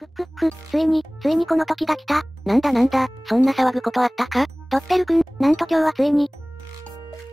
くっくっく、ついに、ついにこの時が来た。なんだなんだ、そんな騒ぐことあったか？ドッペル君、なんと今日はついに、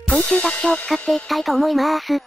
昆虫学者を使っていきたいと思いまーす。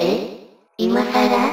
え？今さら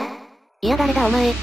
いや誰だお前。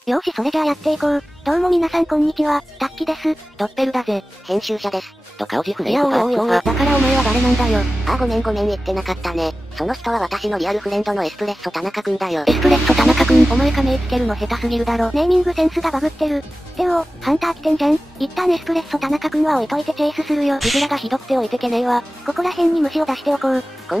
よしそれじゃあやっていこう。どうも皆さんこんにちは、タッキです。ドッペルだぜ。編集者です。と顔ジフレいやおいおいおい、だからお前は誰なんだよ。あーごめんごめん言ってなかったね。その人は私のリアルフレンドのエスプレッソ田中くんだよ。エスプレッソ田中くん、お前仮名つけるの下手すぎるだろ。ネーミングセンスがバグってる。てお、ハンター来てんじゃん。一旦エスプレッソ田中くんは置いといてチェイスするよ。クジラがひどくて置いてけねえわ。ここら辺に虫を出しておこう。昆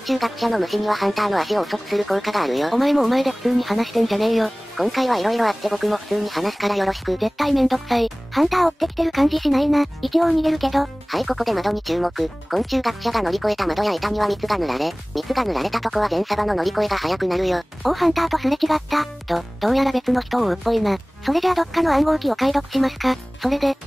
虫学者の虫にはハンターの足を遅くする効果があるよお。前もお前で普通に話してんじゃねえよ。今回はいろいろあって僕も普通に話すからよろしく。絶対めんどくさい。ハンター追ってきてる感じしないな。一応逃げるけど。はいここで窓に注目。昆虫学者が乗り越えた窓や板には蜜が塗られ、蜜が塗られたとこは全サバの乗り越えが早くなるよ。おハンターとすれ違った。と、どうやら別の人を追うっぽいな。それじゃあどっかの暗号機を解読しますか。それで、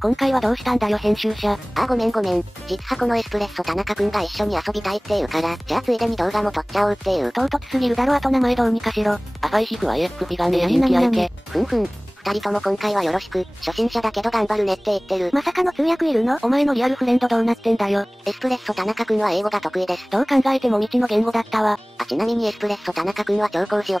今回はどうしたんだよ編集者。あーごめんごめん。実はこのエスプレッソ田中くんが一緒に遊びたいっていうから、じゃあついでに動画も撮っちゃおうっていう。唐突すぎるだろあと名前どうにかしろ。赤い皮膚は AXP がねえ人気相手。ふんふん。二人とも今回はよろしく。初心者だけど頑張るねって言ってる。まさかの通訳いるの？お前のリアルフレンドどうなってんだよ。エスプレッソ田中くんは英語が得意です。どう考えても未知の言語だったわ。あ、ちなみにエスプレッソ田中くんは調香師を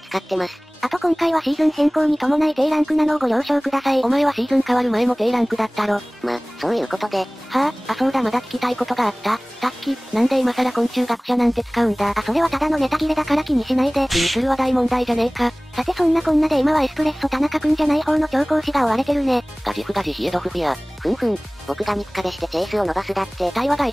使ってます。あと今回はシーズン変更に伴い低ランクなのをご了承ください。お前はシーズン変わる前も低ランクだったろ。ま、そういうことで。はあ、あそうだまだ聞きたいことがあった。タッキ、なんで今更昆虫学者なんて使うんだ。あ、それはただのネタ切れだから気にしないで。気にするは大問題じゃねえか。さてそんなこんなで今はエスプレッソ田中くんじゃない方の調香師が追われてるね。ガジフガジヒエドフフィア。ふんふん。僕が肉壁してチェイスを伸ばすだって。対話がい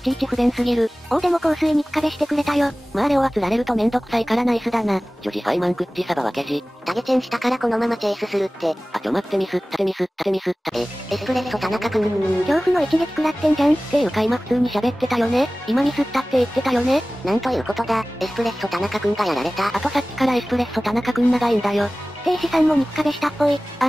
ちいち不便すぎる。おでも香水肉壁してくれたよ。まあレオは釣られるとめんどくさいからナイスだな。ジョジファイマンクッチサバはケジ。タゲチェンしたからこのままチェイスするって。あちょ待ってミスったてミスったてミスった。え、エスプレッソ田中くん。恐怖の一撃食らってんじゃん。っていうか今普通に喋ってたよね。今ミスったって言ってたよね。なんということだ。エスプレッソ田中くんがやられた。あとさっきからエスプレッソ田中くん長いんだよ。停止さんも肉壁したっぽい。あ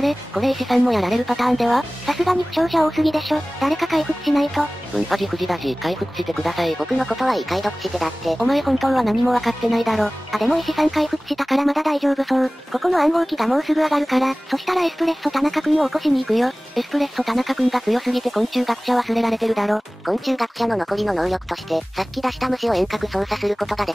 れ、これ石さんもやられるパターンでは？さすがに負傷者多すぎでしょ。誰か回復しないと。分ファジフジだし、回復してください。僕のことはいい解読してだって。お前本当は何も分かってないだろ。あ、でも石さん回復したからまだ大丈夫そう。ここの暗号機がもうすぐ上がるから、そしたらエスプレッソ田中くんを起こしに行くよ。エスプレッソ田中くんが強すぎて昆虫学者忘れられてるだろ。昆虫学者の残りの能力として、さっき出した虫を遠隔操作することがで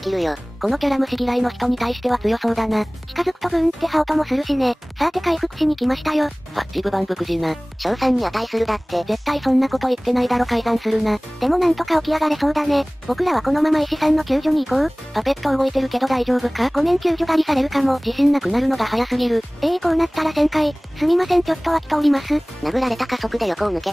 きるよ。このキャラ虫嫌いの人に対しては強そうだな。近づくとブーンってハオともするしね。さて回復しに来ましたよ。ファッチブバンブクジな。賞賛に値するだって。絶対そんなこと言ってないだろ改ざんするな。でもなんとか起き上がれそうだね。僕らはこのまま石さんの救助に行こう。パペット動いてるけど大丈夫か？ごめん救助狩りされるかも。自信なくなるのが早すぎる。ええー、こうなったら旋回。すみませんちょっとは来ております。殴られた加速で横を抜け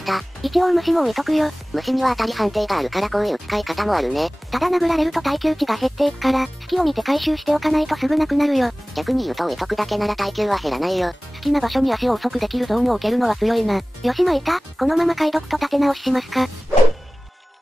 た。一応虫も置いとくよ。虫には当たり判定があるからこういう使い方もあるね。ただ殴られると耐久値が減っていくから、隙を見て回収しておかないとすぐなくなるよ。逆に言うと置いとくだけなら耐久は減らないよ。好きな場所に足を遅くできるゾーンを置けるのは強いな。よしまいた、このまま解読と立て直ししますか？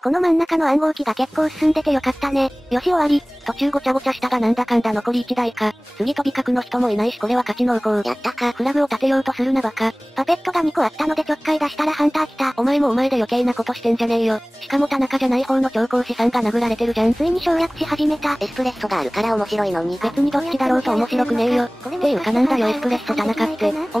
この真ん中の暗号機が結構進んでてよかったね。よし終わり。途中ごちゃごちゃしたがなんだかんだ残り1台か。次飛び角の人もいないしこれは勝ち濃厚。やったか。フラグを立てようとするなバカ。パペットが2個あったのでちょっかい出したらハンター来た。お前もお前で余計なことしてんじゃねえよ。しかも田中じゃない方の調香師さんが殴られてるじゃん。ついに省略し始めた。エスプレッソがあるから面白いのに。別にどっちだろうと面白くねえよ。っていうかなんだよエスプレッソ田中って。お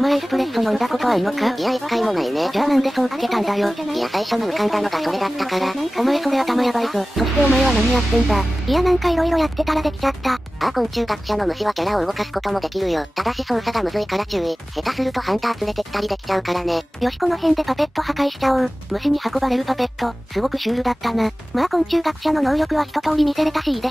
前エスプレッソ飲んだことあんのか？いや一回もないね。じゃあなんでそうつけたんだよ。いや最初に浮かんだのがそれだったから。お前それ頭やばいぞ。そしてお前は何やってんだ。いやなんか色々やってたらできちゃった。ああ昆虫学者の虫はキャラを動かすこともできるよ。ただし操作がむずいから注意。下手するとハンター連れてきたりできちゃうからね。よしこの辺でパペット破壊しちゃおう。虫に運ばれるパペット、すごくシュールだったな。まあ昆虫学者の能力は一通り見せれたしいいで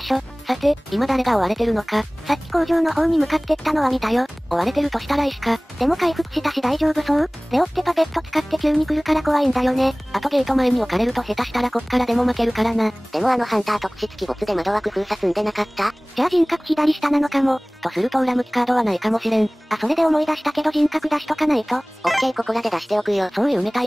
しょ。さて、今誰が追われてるのか。さっき工場の方に向かってったのは見たよ。追われてるとしたら石か。でも回復したし大丈夫そう？レオってパペット使って急に来るから怖いんだよね。あとゲート前に置かれると下手したらこっからでも負けるからな。でもあのハンター特質鬼没で窓枠封鎖積んでなかった？じゃあ人格左下なのかも。とすると裏向きカードはないかもしれん。あ、それで思い出したけど人格出しとかないと。オッケーここらで出しておくよ。そういうめたい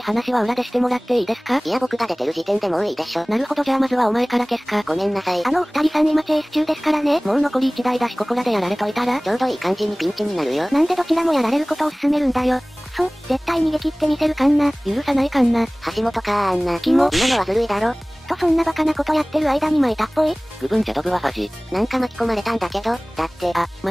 話は裏でしてもらっていいですか？いや僕が出てる時点でもういいでしょ。なるほどじゃあまずはお前から消すか。ごめんなさい。あのお二人さん今チェイス中ですからね。もう残り1台だしここらでやられといたらちょうどいい感じにピンチになるよ。なんでどちらもやられることを勧めるんだよ。くそ、絶対逃げ切ってみせるかんな。許さないかんな。橋本かあんな。キモ今のはずるいだろ。とそんなバカなことやってる間に巻いたっぽいグブンじゃドブは恥。なんか巻き込まれたんだけど、だって、あ、ま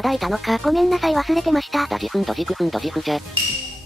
だいたのか。ごめんなさい忘れてました。ダジフンドジグフンドジフじゃ。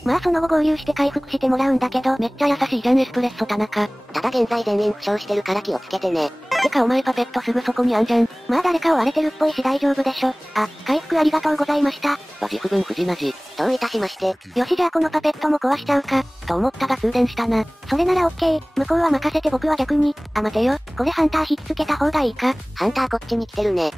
まあその後合流して回復してもらうんだけど、めっちゃ優しいじゃんエスプレッソ田中。ただ現在全員負傷してるから気をつけてね。てかお前パペットすぐそこにあんじゃん。まあ誰かを割れてるっぽいし大丈夫でしょ。あ、回復ありがとうございました。バジフ分藤なじ。どういたしまして。よしじゃあこのパペットも壊しちゃうか。と思ったが通電したな。それならオッケー。向こうは任せて僕は逆に。あ待てよ。これハンター引きつけた方がいいか。ハンターこっちに来てるね。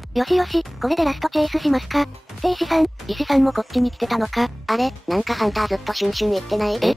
よしよし、これでラストチェイスしますか。聖石さん、石さんもこっちに来てたのか。あれ、なんかハンターずっとシュンシュン言ってない？え？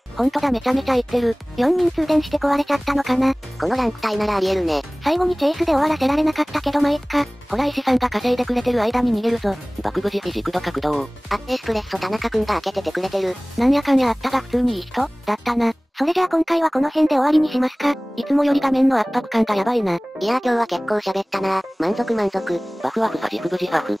ほんとだめちゃめちゃ言ってる。4人通電して壊れちゃったのかな。このランク帯ならありえるね。最後にチェイスで終わらせられなかったけどまあいっか。ほら石さんが稼いでくれてる間に逃げるぞ。爆無事フィジクド角動。あ、エスプレッソ田中くんが開けててくれてる。なんやかんやあったが普通にいい人？だったな。それじゃあ今回はこの辺で終わりにしますか。いつもより画面の圧迫感がやばいな。いやー今日は結構喋ったな満足満足。バフワフファジフブジハフ。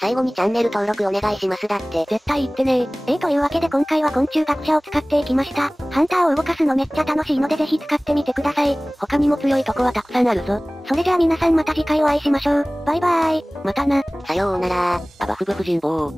最後にチャンネル登録お願いしますだって。絶対言ってねえーというわけで今回は昆虫学者を使っていきました。ハンターを動かすのめっちゃ楽しいのでぜひ使ってみてください。他にも強いとこはたくさんあるぞ。それじゃあ皆さんまた次回お会いしましょう。バイバーイ。またな。さようならあバフブフ人坊。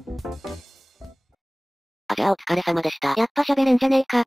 あじゃあお疲れ様でした。やっぱ喋れんじゃねえか。